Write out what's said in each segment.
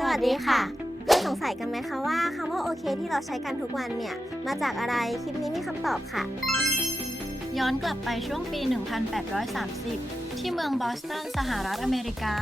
สวัสดีค่ะเพื่อนสงสัยกันไหมคะว่าคำว่าโอเคที่เราใช้กันทุกวันเนี่ย มาจากอะไร คลิปนี้มีคำตอบค่ะ ย้อนกลับไปช่วงปี 1830 ที่เมืองบอสตันสหรัฐอเมริกา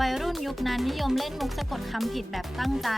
วัยรุ่นยุคนั้นนิยมเล่นมุกสะกดคำผิดแบบตั้งใจ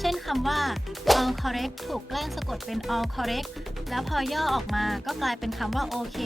เช่นคำว่า all correct ถูกแกล้งสะกดเป็น all correct แล้วพอย่อออกมาก็กลายเป็นคำว่าโอเค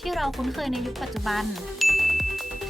ที่เราคุ้นเคยในยุคปัจจุบัน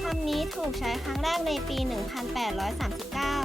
คำนี้ถูกใช้ครั้งแรกในปี 1839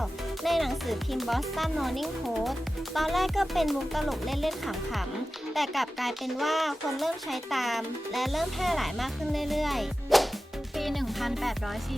ในหนังสือพิมพ์ Boston Morning Post ตอนแรกก็เป็นมุกตลกเล่นๆขำๆ แต่กลับกลายเป็นว่าคนเริ่มใช้ตาม และเริ่มแพร่หลายมากขึ้นเรื่อยๆ ปี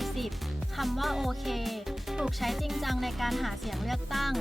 1840 คำว่าโอเค ถูกใช้จริงจังในการหาเสียงเลือกตั้ง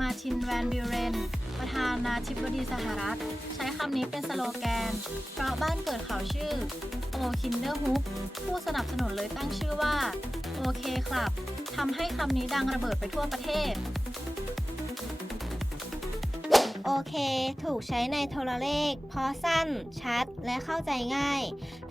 มาชินแวนบิเรน ประธานาธิบดีสหรัฐ ใช้คำนี้เป็นสโลแกน เพราะบ้านเกิดเขาชื่อโอคินเดอร์ฮุกผู้สนับสนุนเลยตั้งชื่อว่าโอเคครับทำให้คำนี้ดังระเบิดไปทั่วประเทศ เค ถูกใช้ในโทรเลข เพราะสั้น ชัด และเข้าใจง่าย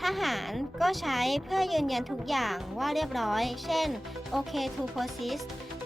ทหารก็ใช้เพื่อยืนยันทุกอย่างว่าเรียบร้อย เช่นโอเค to proceed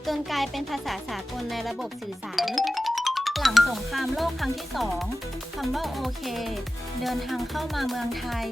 จนกลายเป็นภาษาสากลในระบบสื่อสาร หลังสงครามโลกครั้งที่สองคำว่าโอเค เดินทางเข้ามาเมืองไทย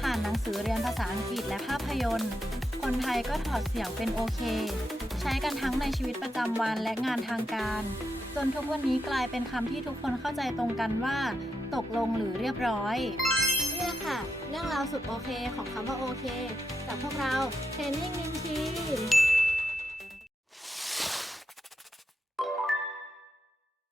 ผ่านหนังสือเรียนภาษาอังกฤษและภาพยนตร์ คนไทยก็ถอดเสียงเป็นโอเค ใช้กันทั้งในชีวิตประจำวันและงานทางการ จนทุกวันนี้กลายเป็นคำที่ทุกคนเข้าใจตรงกันว่า ตกลงหรือเรียบร้อยนี่แหละค่ะ เรื่องราวสุดโอเคของคำว่าโอเคจากพวกเราเทรนนิ่งนิมที